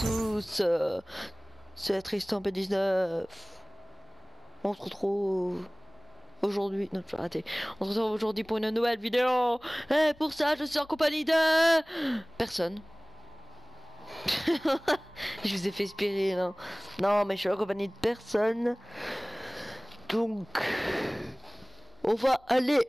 tous, euh, c'est Tristan P19. On se retrouve aujourd'hui. Non, je vais arrêter. On se retrouve aujourd'hui pour une nouvelle vidéo. Et pour ça, je suis en compagnie de personne. je vous ai fait expirer, non Non, mais je suis en compagnie de personne. Donc, on va aller.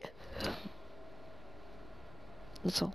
Attends.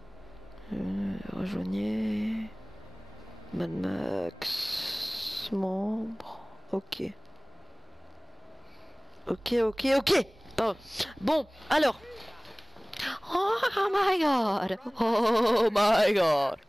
Euh, rejoignez. Mad Max. Membre. Ok. Ok, ok, ok. Oh. Bon, alors. Oh my god. Oh my god.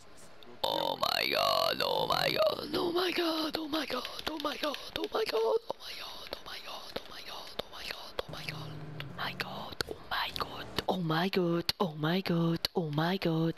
Oh my god. Oh my god. Oh my god. Oh my god. Oh my god. Oh my god. Oh my god. Oh my god. Oh my god. Oh my god. Oh my god. My god. Oh my god. Oh my god. Oh my god. Oh my god.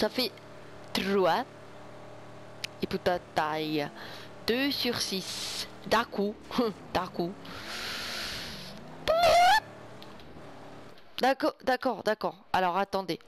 Ça fait 3 et pour ta taille 2 sur 6 d'un coup. D'un coup. D'accord d'accord d'accord. Alors attendez.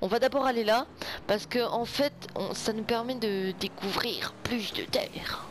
On va d'abord aller là parce que en fait on, ça nous permet de découvrir plus de terre.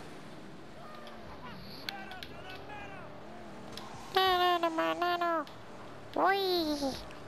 Oui.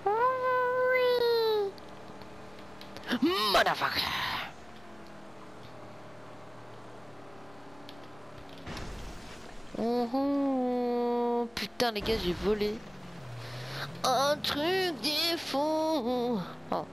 Oui. Motherfucker Oh, oh, putain les gars j'ai volé un truc des fonds oh.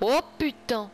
oh putain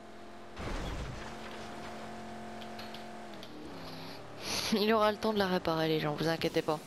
Il aura le temps de la réparer les gens, vous inquiétez pas.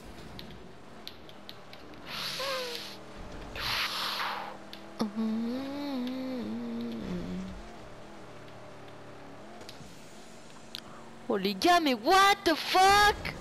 Oh les gars, mais what the fuck?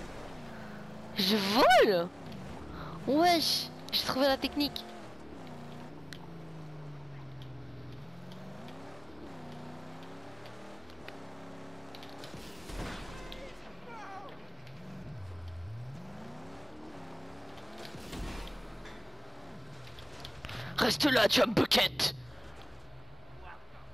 Je vole? Wesh, j'ai trouvé la technique. Reste là, Jump Bucket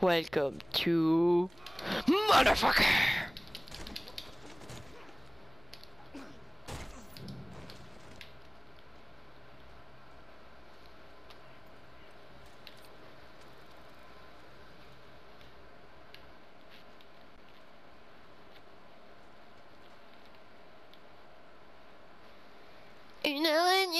Welcome to Motherfucker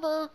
么？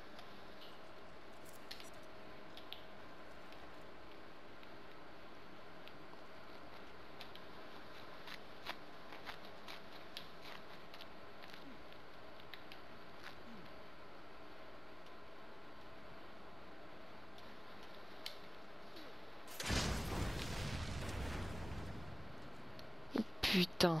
Putain.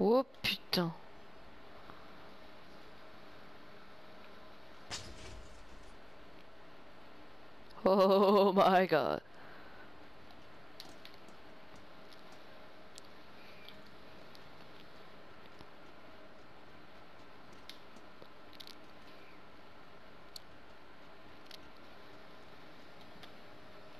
Oh putain. Oh my god.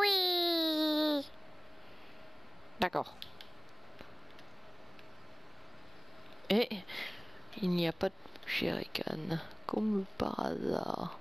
Oui. D'accord. Et il n'y a pas de jerrycan, comme par hasard.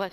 Bref.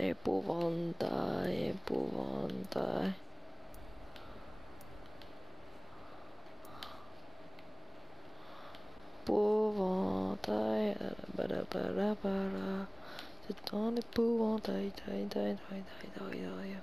Épouvantail, épouvantail. Badabadabada. C'est un épouvantail, taille, taille, taille, taille, taille, taille.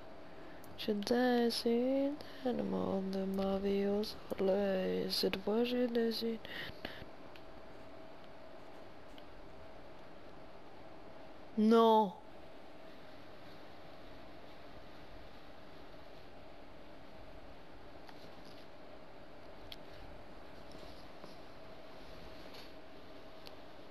Je dessine tellement de ma vie au soleil. Cette fois je dessine. Non.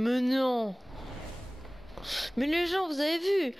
Mais non Mais les gens, vous avez vu.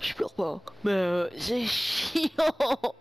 Je pleure pas. Mais euh, c'est chiant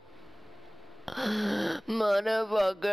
Motherfucker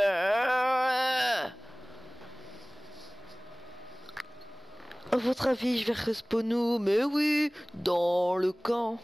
À votre avis, je vais respawn où Mais oui, dans le camp.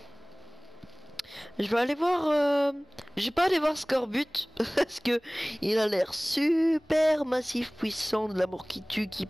Je vais aller voir. Euh... Je vais pas aller voir Scorbut parce que il a l'air super massif, puissant, de l'amour qui tue, qui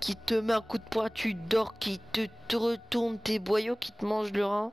qui te met un coup de poing, tu dors, qui te, te retourne tes boyaux, qui te mange le rein.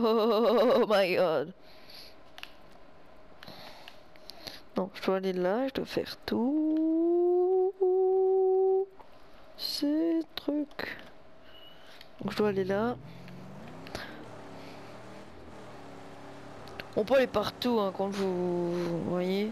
Oh my god. Non, je dois aller là, je dois faire tout ces trucs. Donc je dois aller là. On peut aller partout hein, quand vous voyez.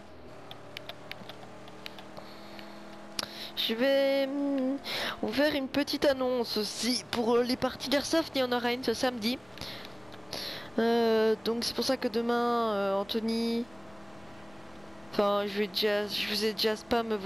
Je vais hum, vous faire une petite annonce aussi. Pour les parties d'Airsoft, il y en aura une ce samedi. Euh, donc c'est pour ça que demain, euh, Anthony... Enfin, je, vais je vous ai déjà spam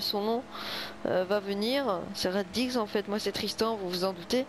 son nom, euh, va venir. C'est Radix en fait, moi c'est Tristan, vous vous en doutez.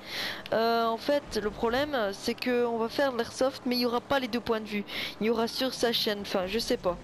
En fait, le problème, c'est que on va faire l'airsoft, mais il n'y aura pas les deux points de vue. Il y aura sur sa chaîne, enfin, je sais pas.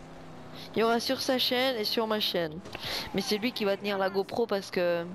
Il y aura sur sa chaîne et sur ma chaîne. Mais c'est lui qui va tenir la GoPro parce que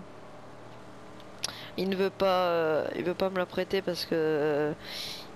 il ne veut pas, il veut pas me la prêter parce que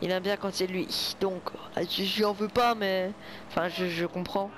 il aime bien quand c'est lui. Donc, euh, je, veux pas, mais enfin, je, je comprends.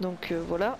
Donc euh, voilà.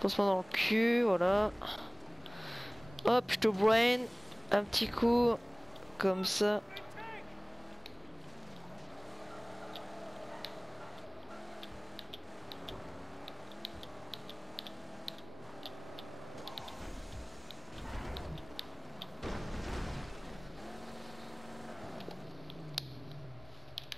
Pansement dans le cul, voilà. Hop, je te brain. Un petit coup. Comme ça.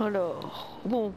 Alors, bon.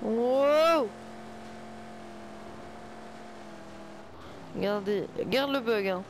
Wow Regardez, regarde le bug hein.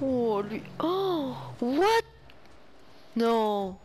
Oh lui Oh What? Non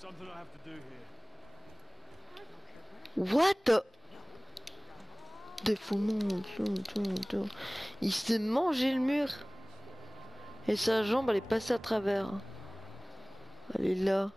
Something I have to do here. What the? Il s'est mangé le mur. Et sa jambe elle est passée à travers. Elle est là.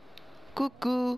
Coucou.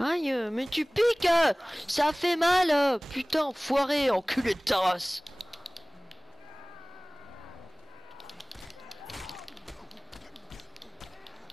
Aïe, mais tu piques Ça fait mal. Putain, foiré, enculé de ta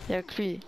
Y'a que lui.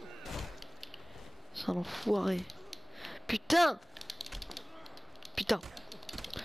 C'est un enfoiré. Putain Putain.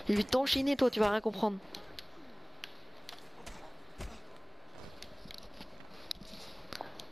Il va t'enchaîner toi, tu vas rien comprendre.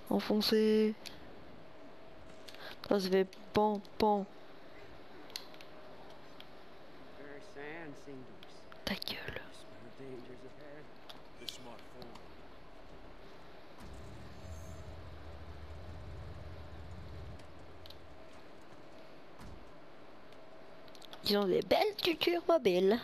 Enfoncé. Ça se fait pan pan. Ils ont des belles tutures mobiles.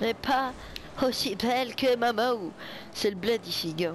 Mais pas aussi belle que maman. C'est le bled ici, gars.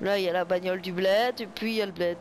Là, il y a la bagnole du bled et puis il y a le bled.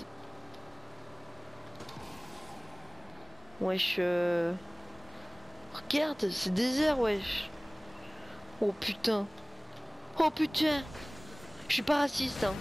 Wesh. euh, Regarde, c'est désert, wesh. Oh putain. Oh putain. Je suis pas raciste, hein.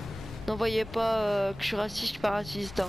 N'envoyez pas euh, que je suis raciste, je suis pas raciste. hein.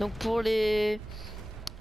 Donc pour les,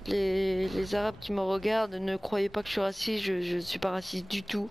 les arabes qui me regardent, ne croyez pas que je suis raciste, je, suis pas raciste du tout.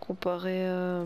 Comparé euh,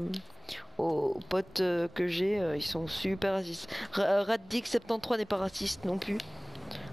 aux potes euh, que j'ai, ils sont super racistes. Ra- Raddick73 n'est pas raciste non plus.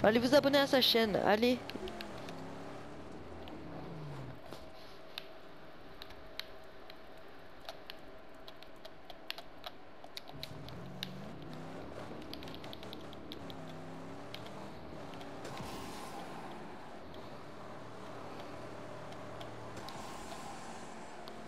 Allez vous abonner à sa chaîne, allez.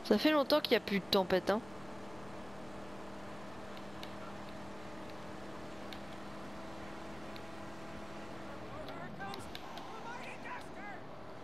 Ça fait longtemps qu'il n'y a plus de tempête, hein.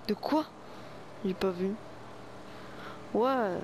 De quoi? J'ai pas vu. Ouais.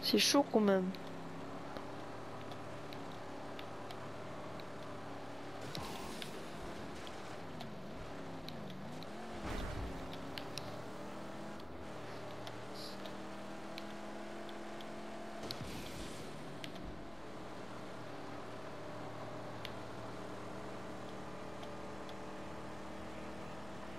C'est chaud quand même.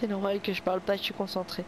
C'est normal que je parle pas, je suis concentré.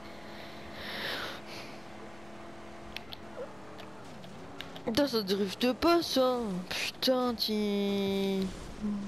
Putain, ça drifte pas ça. Putain, tu.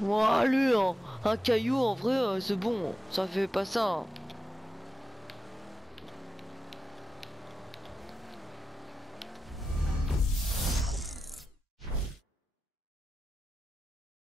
Moi, lui, hein, un caillou en vrai, euh, c'est bon. Ça fait pas ça. hein.